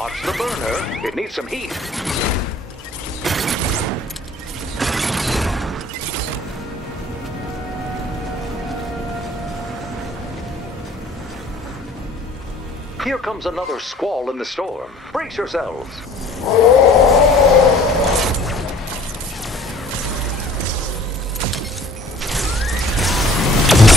Watch the burner. It needs some heat. Here comes another squall in the storm. Brace yourselves.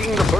By the burner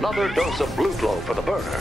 another dose of BluGlo for the burner.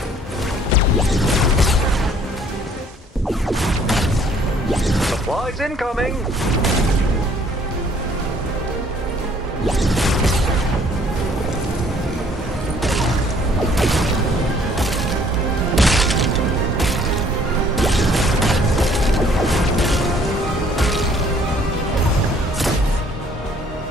Supplies incoming.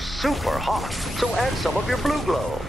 Burner super hot, so add some of your BluGlo.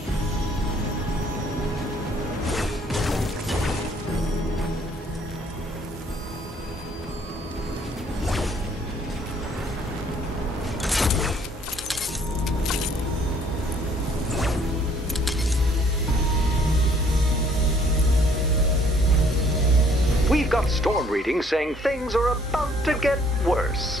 Storm readings saying things are about to get worse.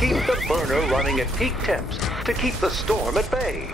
Keep the burner running at peak temps to keep the storm at bay.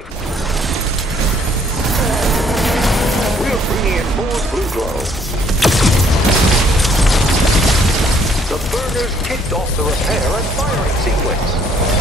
We're bringing in more BluGlo. The burners kicked off the repair and firing sequence.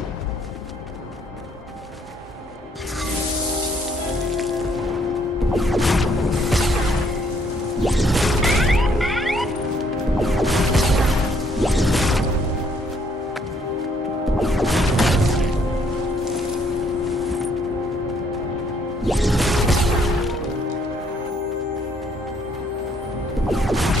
Storm's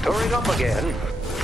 stirring up again.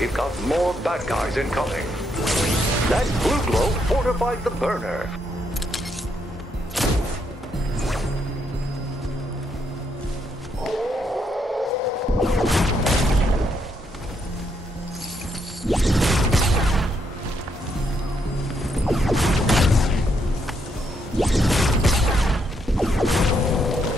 We've got more bad guys incoming. That BluGlo fortified the burner.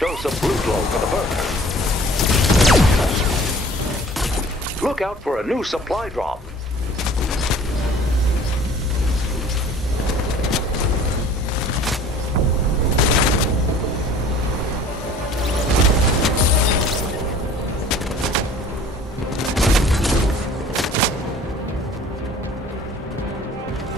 Dose of BluGlo for the burner. Look out for a new supply drop.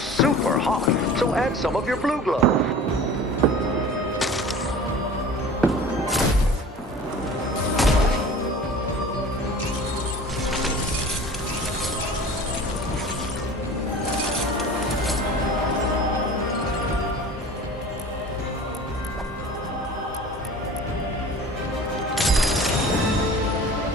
Super hot, so add some of your BluGlo.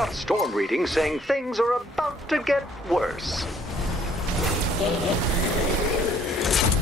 Got storm readings saying things are about to get worse.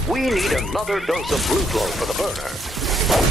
We need another dose of BluGlo for the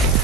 burner.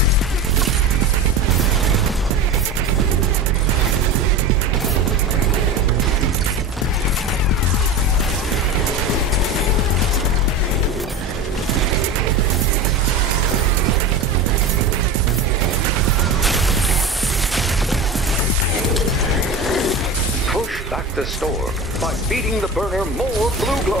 The storm by feeding the burner more BluGlo.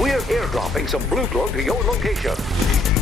We're airdropping some BluGlo to your location.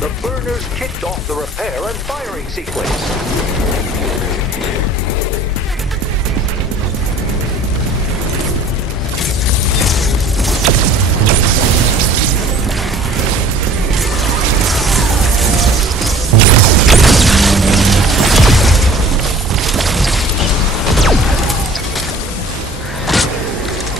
The burners kicked off the repair and firing sequence.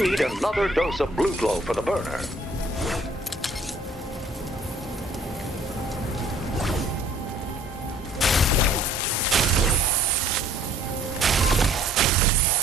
Need another dose of BluGlo for the burner.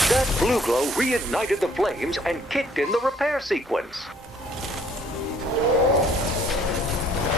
That BluGlo reignited the flames and kicked in the repair sequence.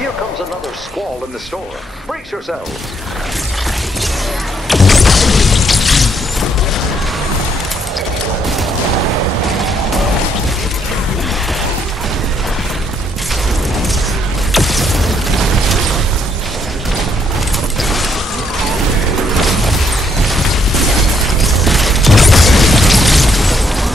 Here comes another squall in the storm. Brace yourselves.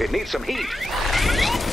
It needs some heat.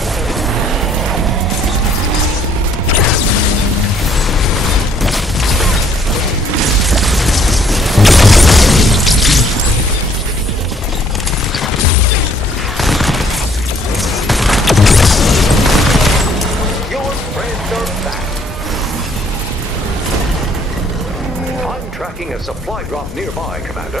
Supply drop nearby, Commander.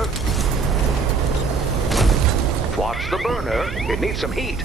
Watch the burner. It needs some heat.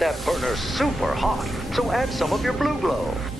That burner super hot, so add some of your BluGlo.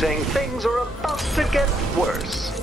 Saying things are about to get worse.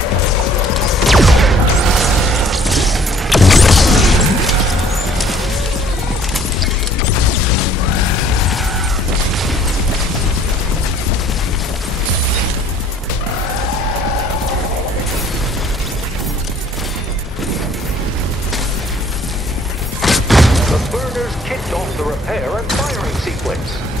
The repair and firing sequence.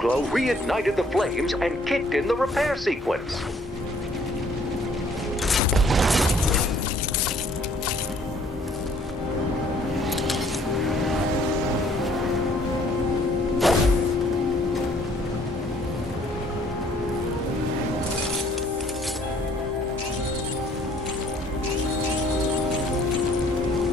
Glow reignited the flames and kicked in the repair sequence.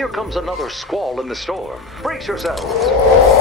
Here comes another squall in the storm. Brace yourselves.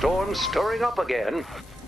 The storm's stirring up again.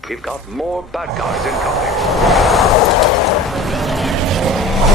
We've got more bad guys incoming. Fuel